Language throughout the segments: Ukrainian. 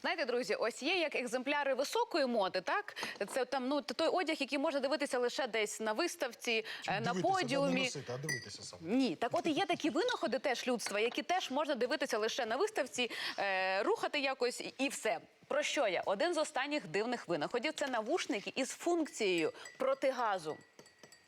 Знаєте, друзі, ось є як екземпляри високої моди, так? Це там ну той одяг, який можна дивитися лише десь на виставці, е, на Дивитися, да, не носити, а дивитися саме. Ні, так от і є такі винаходи теж людства, які теж можна дивитися лише на виставці, е, рухати якось і все. Про що я? Один з останніх дивних винаходів це навушники із функцією протигазу.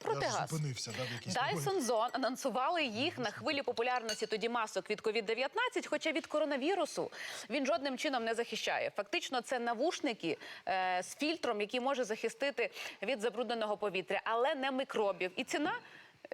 Я ж Протигаз. зупинився, да, в якійсь Dyson Zone анонсували їх на хвилі популярності тоді масок від COVID-19, хоча від коронавірусу він жодним чином не захищає. Фактично, це навушники е, з фільтром, який може захистити від забрудненого повітря, але не микробів. І ціна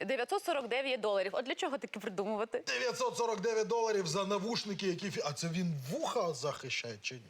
949 доларів. От для чого таке придумувати? 949 доларів за навушники, які фі- а це він вуха захищає чи ні?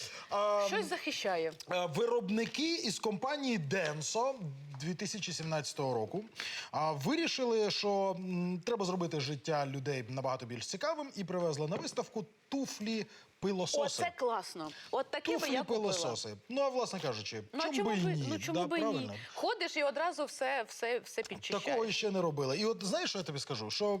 А, Щось захищає. Е, Виробники із компанії Denso 2017 року а, вирішили, що м, треба зробити життя людей набагато більш цікавим, і привезли на виставку туфлі пилососи. Оце класно. От такі би туфлі я купила. пилососи. Ну а власне кажучи, Ну, а чому, чому би і би, ні? ну, чому да, би правильно? ні? Ходиш і одразу все, все, все підчищаєш. Такого ще не робили. І от знаєш, що я тобі скажу? Що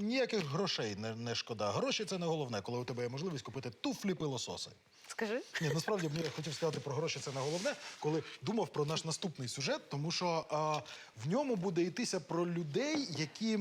ніяких грошей не, не шкода. Гроші це не головне, коли у тебе є можливість купити туфлі пилососи. Скажи. Ні, насправді мені хотів сказати про гроші, це не головне, коли думав про наш наступний сюжет, тому що а, в ньому буде йтися про людей, які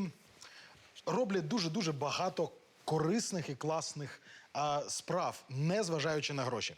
роблять дуже-дуже багато корисних і класних а, справ, не зважаючи на гроші.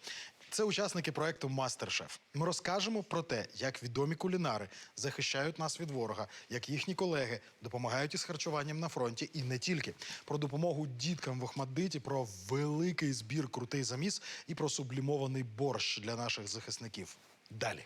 Це учасники проекту Мастер-Шеф. Ми розкажемо про те, як відомі кулінари захищають нас від ворога, як їхні колеги допомагають із харчуванням на фронті, і не тільки про допомогу діткам в Охмаддиті, про великий збір крутий заміс і про сублімований борщ для наших захисників. Далі.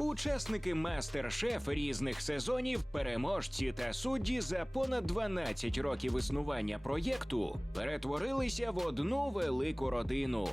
Учасники мастер-шеф різних сезонів, переможці та судді за понад 12 років існування проєкту перетворилися в одну велику родину,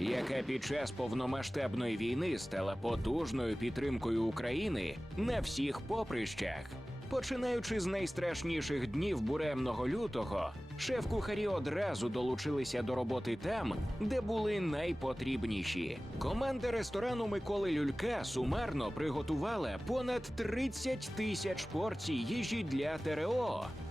яка під час повномасштабної війни стала потужною підтримкою України на всіх поприщах. Починаючи з найстрашніших днів буремного лютого, шеф-кухарі одразу долучилися до роботи там, де були найпотрібніші. Команда ресторану Миколи Люлька сумарно приготувала понад 30 тисяч порцій їжі для ТРО,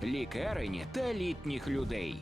лікарень та літніх людей.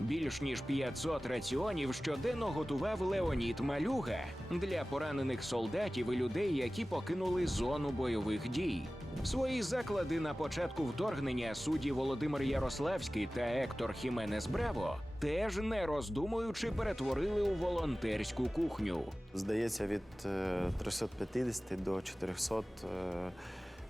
Більш ніж 500 раціонів щоденно готував Леонід Малюга для поранених солдатів і людей, які покинули зону бойових дій. Свої заклади на початку вторгнення судді Володимир Ярославський та Ектор Хіменес Браво теж не роздумуючи перетворили у волонтерську кухню. Здається, від е, 350 до 400 е,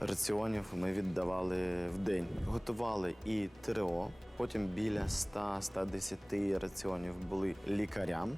раціонів ми віддавали в день. Готували і ТРО, потім біля 100-110 раціонів були лікарям.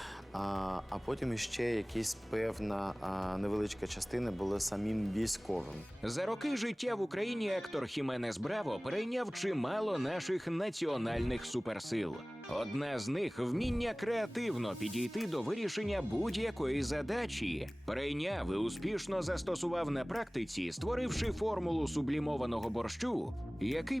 А, а потім іще якась певна а, невеличка частина була самим військовим. За роки життя в Україні Ектор Хіменес Браво перейняв чимало наших національних суперсил. Одна з них вміння креативно підійти до вирішення будь-якої задачі. Перейняв і успішно застосував на практиці, створивши формулу сублімованого борщу, який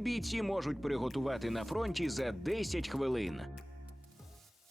бійці можуть приготувати на фронті за 10 хвилин.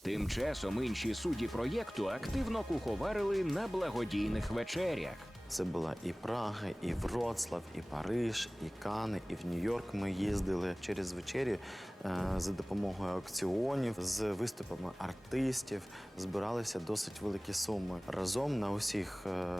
Тим часом інші судді проєкту активно куховарили на благодійних вечерях. Це була і Прага, і Вроцлав, і Париж, і Кани, і в Нью-Йорк ми їздили через вечері е, за допомогою аукціонів з виступами артистів. Збиралися досить великі суми. Разом на усіх е,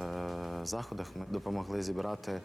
заходах ми допомогли зібрати е,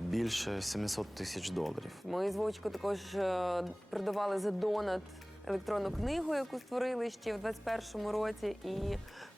більше 700 тисяч доларів. Ми з Вовчиком також е, продавали за донат електронну книгу, яку створили ще в 21-му році, і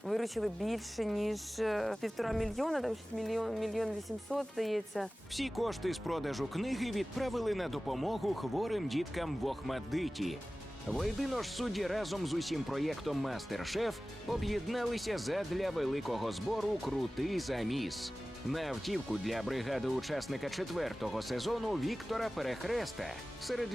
виручили більше ніж е, півтора мільйона, там щось мільйон мільйон вісімсот, здається. Всі кошти з продажу книги відправили на допомогу хворим діткам в Охмаддиті. Воєдино ж судді разом з усім проєктом Мастер-Шеф об'єдналися задля великого збору Крутий заміс. На автівку для бригади учасника четвертого сезону Віктора Перехреста серед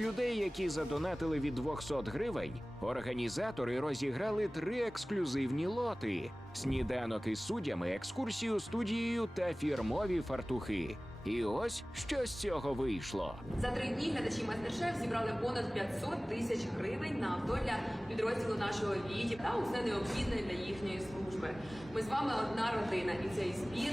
людей, які задонатили від 200 гривень, організатори розіграли три ексклюзивні лоти: сніданок із суддями, екскурсію студією та фірмові фартухи. І ось що з цього вийшло. За три дні глядачі майстер-шеф зібрали понад 500 тисяч гривень на авто для підрозділу нашого віді та усе необхідне для їхньої служби. Ми з вами одна родина, і цей збір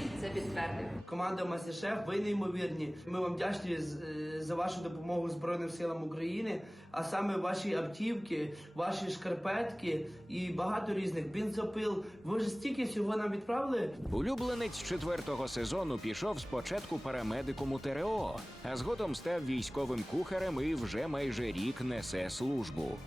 це підтвердив. Команда Мастершеф, ви неймовірні. Ми вам вдячні е, за вашу допомогу Збройним силам України, а саме ваші автівки, ваші шкарпетки і багато різних бензопил. Ви вже стільки всього нам відправили. Улюбленець четвертого сезону пішов спочатку парамедиком у ТРО, а згодом став військовим кухарем і вже майже рік несе службу.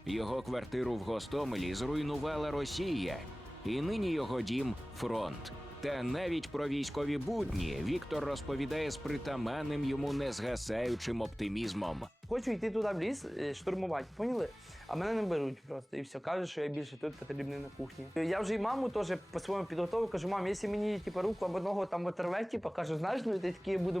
Його квартиру в Гостомелі зруйнувала Росія, і нині його дім фронт. Та навіть про військові будні Віктор розповідає з притаманним йому незгасаючим оптимізмом. Хочу йти туди в ліс, е, штурмувати, поняли? А мене не беруть просто і все. Кажуть, що я більше тут потрібний на кухні. Я вже і маму теж по-своєму підготовив. Кажу, мам, якщо мені типу, руку або ногу там оторве, типу, кажу, знаєш, ну ти такий буду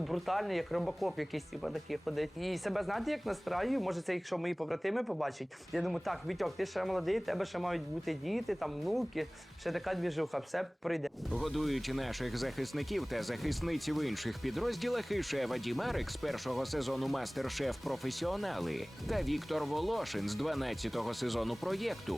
брутальний, як робокоп якийсь, типу, такий ходить. І себе знаєте, як настраю, може це якщо мої побратими побачать. Я думаю, так, Вітьок, ти ще молодий, тебе ще мають бути діти, там внуки, ще така двіжуха, все прийде. Годують наших захисників та захисниць в інших підрозділах і Шева Дімарик з першого сезону Мастер-Шеф Професіонали та Віктор Волошин з 12-го сезону проєкту,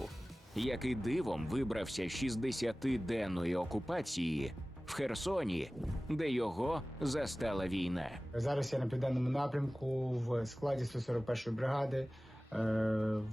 який дивом вибрався з 60-денної окупації в Херсоні, де його застала війна. Зараз я на південному напрямку в складі 141-ї бригади. е,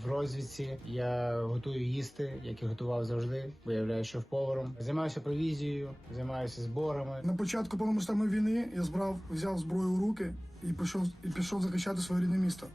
В розвідці я готую їсти, як і готував завжди. Виявляю, що поваром. Займаюся провізією, займаюся зборами. На початку повномасштабної війни я збрав, взяв зброю у руки і пішов і пішов захищати своє рідне місто,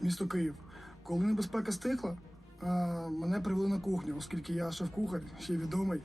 місто Київ. Коли небезпека стихла, е, мене привели на кухню, оскільки я шеф-кухар, ще відомий.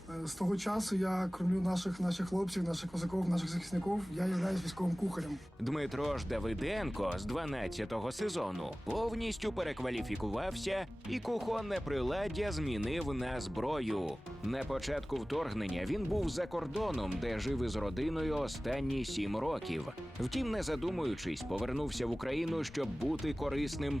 Е, З того часу я кормлю наших наших хлопців, наших козаків, наших захисників. Я являюсь військовим кухарем. Дмитро ж Давиденко з 12-го сезону повністю перекваліфікувався і кухонне приладдя змінив на зброю. На початку вторгнення він був за кордоном, де жив із родиною останні сім років. Втім, не задумуючись, повернувся в Україну, щоб бути корисним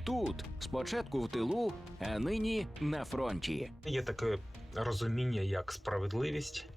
тут. Спочатку в тилу, а нині на фронті. Є таке розуміння, як справедливість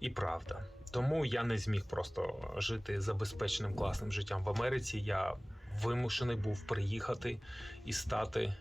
і правда. Тому я не зміг просто жити забезпеченим класним життям в Америці. Я вимушений був приїхати і стати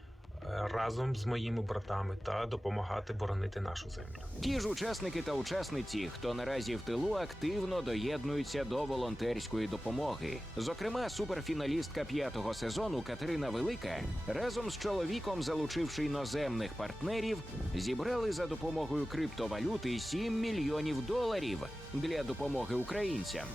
разом з моїми братами та допомагати боронити нашу землю. Ті ж учасники та учасниці, хто наразі в тилу, активно доєднуються до волонтерської допомоги. Зокрема, суперфіналістка п'ятого сезону Катерина Велика разом з чоловіком, залучивши іноземних партнерів, зібрали за допомогою криптовалюти 7 мільйонів доларів для допомоги українцям.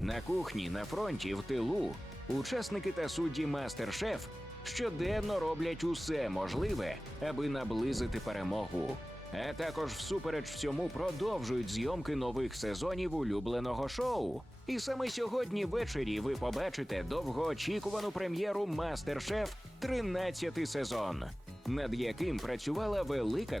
На кухні, на фронті, в тилу учасники та судді Мастер-Шеф щоденно роблять усе можливе, аби наблизити перемогу. А також всупереч всьому продовжують зйомки нових сезонів улюбленого шоу. І саме сьогодні ввечері ви побачите довгоочікувану прем'єру Мастер-Шеф 13 сезон, над яким працювала велика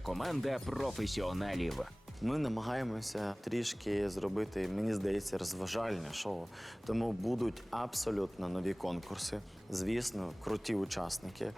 команда професіоналів. Ми намагаємося трішки зробити, мені здається, розважальне шоу. Тому будуть абсолютно нові конкурси. Звісно, круті учасники. Е,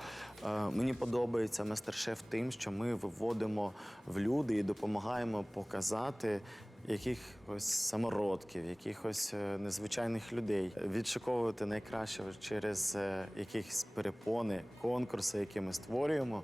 мені подобається мастер-шеф тим, що ми виводимо в люди і допомагаємо показати. Якихось самородків, якихось е, незвичайних людей відшуковувати найкраще через е, якісь перепони, конкурси, які ми створюємо.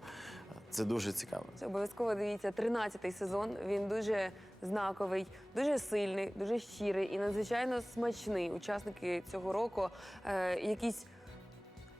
Це дуже цікаво. Обов'язково дивіться 13-й сезон. Він дуже знаковий, дуже сильний, дуже щирий і надзвичайно смачний. Учасники цього року е, якісь.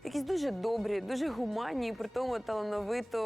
Якісь дуже добрі, дуже гуманні, і при тому талановито,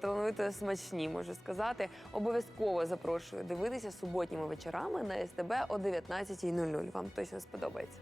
талановито смачні, можу сказати. Обов'язково запрошую дивитися суботніми вечорами на СТБ о 19.00. Вам точно сподобається.